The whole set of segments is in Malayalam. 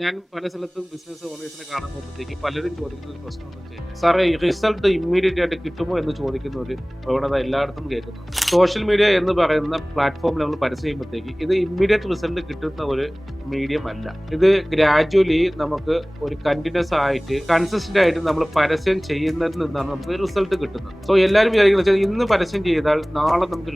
ഞാൻ പല സ്ഥലത്തും ബിസിനസ് ഓണേഴ്സിനെ കാണാൻ പോകുമ്പോഴത്തേക്ക് പലരും ചോദിക്കുന്ന ഒരു പ്രശ്നം എന്ന് വെച്ച് കഴിഞ്ഞാൽ സാറേ ഈ റിസൾട്ട് ഇമ്മീഡിയറ്റ് ആയിട്ട് കിട്ടുമോ എന്ന് ചോദിക്കുന്ന ഒരു പ്രവണത എല്ലായിടത്തും കേൾക്കുന്നു. സോഷ്യൽ മീഡിയ എന്ന് പറയുന്ന പ്ലാറ്റ്ഫോമിൽ നമ്മൾ പരസ്യം ചെയ്യുമ്പോഴത്തേക്ക് ഇത് ഇമ്മീഡിയറ്റ് റിസൾട്ട് കിട്ടുന്ന ഒരു മീഡിയം അല്ല. ഇത് ഗ്രാജുവലി നമുക്ക് ഒരു കണ്ടിന്യൂസ് ആയിട്ട് കൺസിസ്റ്റന്റ് ആയിട്ട് നമ്മൾ പരസ്യം ചെയ്യുന്നതിൽ നിന്നാണ് നമുക്ക് റിസൾട്ട് കിട്ടുന്നത്. സോ എല്ലാവരും വിചാരിക്കുന്നത് വെച്ചാൽ ഇന്ന് പരസ്യം ചെയ്താൽ നാളെ നമുക്ക്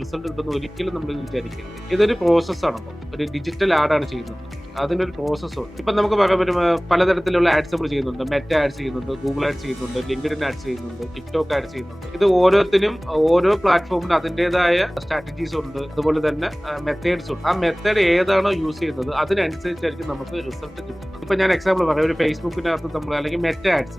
റിസൾട്ട് കിട്ടുന്ന ഒരിക്കലും നമ്മൾ വിചാരിക്കരുത്. ഇതൊരു പ്രോസസ്സാണ് ഒരു ഡിജിറ്റൽ ആഡാണ് ചെയ്യുന്നത്. അതിനൊരു പ്രോസസ്സ് ഉണ്ട്. ഇപ്പൊ നമുക്ക് പറയാൻ പറ്റും പലതരത്തിലുള്ള ആഡ്സ് നമ്മൾ ചെയ്യുന്നുണ്ട്. മെറ്റ ആഡ്സ് ചെയ്യുന്നുണ്ട് ഗൂഗിൾ ആഡ്സ് ചെയ്യുന്നുണ്ട് ലിങ്ക്ഡിൻ ആഡ്സ് ചെയ്യുന്നുണ്ട് ടിക്ടോക്ക് ആഡ്സ് ചെയ്യുന്നുണ്ട്. ഇത് ഓരോത്തിനും ഓരോ പ്ലാറ്റ്ഫോമിന് അതിന്റെതായ സ്ട്രാറ്റജീസ് ഉണ്ട്. അതുപോലെ തന്നെ മെത്തേഡ്സ് ഉണ്ട്. ആ മെത്തേഡ് ഏതാണോ യൂസ് ചെയ്യുന്നത് അതിനനുസരിച്ചായിരിക്കും നമുക്ക് റിസൾട്ട് കിട്ടുന്നത്. ഇപ്പൊ ഞാൻ എക്സാമ്പിൾ പറയാം. ഒരു ഫേസ്ബുക്കിനകത്ത് നമ്മൾ അല്ലെങ്കിൽ മെറ്റ ആഡ്സ്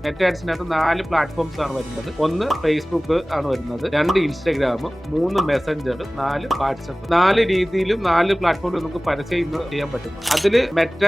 മെറ്റ ആഡ്സിനകത്ത് നാല് പ്ലാറ്റ്ഫോംസ് ആണ് വരുന്നത്. ഒന്ന് ഫേസ്ബുക്ക് ആണ് വരുന്നത് രണ്ട് ഇൻസ്റ്റാഗ്രാം മൂന്ന് മെസ്സഞ്ചർ നാല് വാട്സപ്പ് നാല് രീതിയിലും നാല് പ്ലാറ്റ്ഫോമിൽ നമുക്ക് പരസ്യം ഇന്ന് ചെയ്യാൻ പറ്റും. അതിൽ മെറ്റ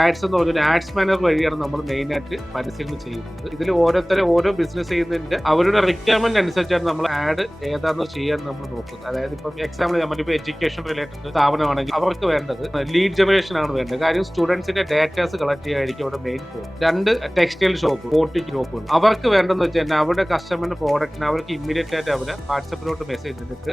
ആഡ്സ് എന്ന് പറഞ്ഞൊരു ആഡ്സ് മാനർ വഴിയാണ് നമ്മൾ മെയിൻ ആയിട്ട് പരസ്യങ്ങൾ ചെയ്യുന്നത്. ഇതിൽ ഓരോരുത്തരെ ഓരോ ബിസിനസ് ചെയ്യുന്നതിന്റെ അവരുടെ റിക്വയർമെന്റ് അനുസരിച്ചാണ് നമ്മൾ ആഡ് ഏതാണെന്ന് ചെയ്യാൻ നമ്മൾ നോക്കുന്നത്. അതായത് ഇപ്പം എക്സാമ്പിൾ ഇപ്പൊ എഡ്യൂക്കേഷൻ റിലേറ്റഡ് സ്ഥാപനമാണെങ്കിൽ അവർക്ക് വേണ്ടത് ലീഡ് ജനറേഷൻ ആണ് വേണ്ടത്. കാര്യം സ്റ്റുഡൻസിന്റെ ഡേറ്റാസ് കളക്ട് ചെയ്യാതിരിക്കും അവിടെ മെയിൻ ഫോൺ രണ്ട് ടെക്സ്റ്റൈൽ ഷോപ്പ് ബോട്ടിക് ഷോപ്പുകൾ അവർക്ക് വേണ്ടെന്ന് വെച്ചാൽ അവരുടെ കസ്റ്റമറിന്റെ പ്രോഡക്റ്റിന് അവർക്ക് ഇമ്മീഡിയറ്റ് ആയിട്ട് അവരെ വാട്സപ്പിലോട്ട് മെസ്സേജ് ചെയ്തിട്ട്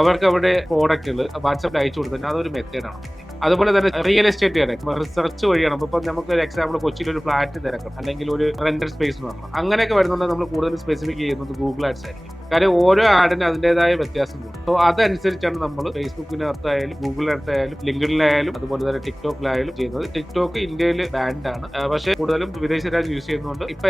അവർക്ക് അവരുടെ പ്രോഡക്റ്റുകൾ വാട്സപ്പിൽ അയച്ചു കൊടുക്കുന്നത് അതൊരു മെത്തേഡാണ് അതുപോലെ തന്നെ റിയൽ എസ്റ്റേറ്റ് തിരക്കും റിസർച്ച് വഴിയാണ്. ഇപ്പൊ നമുക്ക് ഒരു എക്സാമ്പിൾ കൊച്ചിയിൽ ഒരു ഫ്ലാറ്റ് തിരക്കണം അല്ലെങ്കിൽ ഒരു റെന്റൽ സ്പേസ് പറഞ്ഞു അങ്ങനെയൊക്കെ വരുന്നുണ്ടെങ്കിൽ നമ്മൾ കൂടുതൽ സ്പെസിഫിക് ചെയ്യുന്നത് ഗൂഗിൾ ആഡ്സ് ആയിരിക്കും. കാര്യം ഓരോ ആഡിന് അതിന്റെതായ വ്യത്യാസം കൂടും. സോ അതനുസരിച്ചാണ് നമ്മൾ ഫേസ്ബുക്കിനകത്തായാലും ഗൂഗിളിനകത്തായാലും ലിങ്ക്ഡിനിലായാലും അതുപോലെ തന്നെ ടിക്ടോക്കിലായാലും ചെയ്യുന്നത്. ടിക്ടോക്ക് ഇന്ത്യയിൽ ബാൻഡാണ് പക്ഷേ കൂടുതലും വിദേശ രാജ്യം യൂസ് ചെയ്യുന്നുണ്ട് ഇപ്പൊ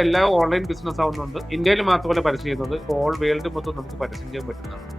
എല്ലാ ഓൺലൈൻ ബിസിനസ് ആവുന്നുണ്ട് ഇന്ത്യയിൽ മാത്രമല്ല പരസ്യം ചെയ്യുന്നത്. ഓൾ വേൾഡ് മൊത്തം നമുക്ക് പരസ്യം ചെയ്യാൻ പറ്റുന്നതാണ്.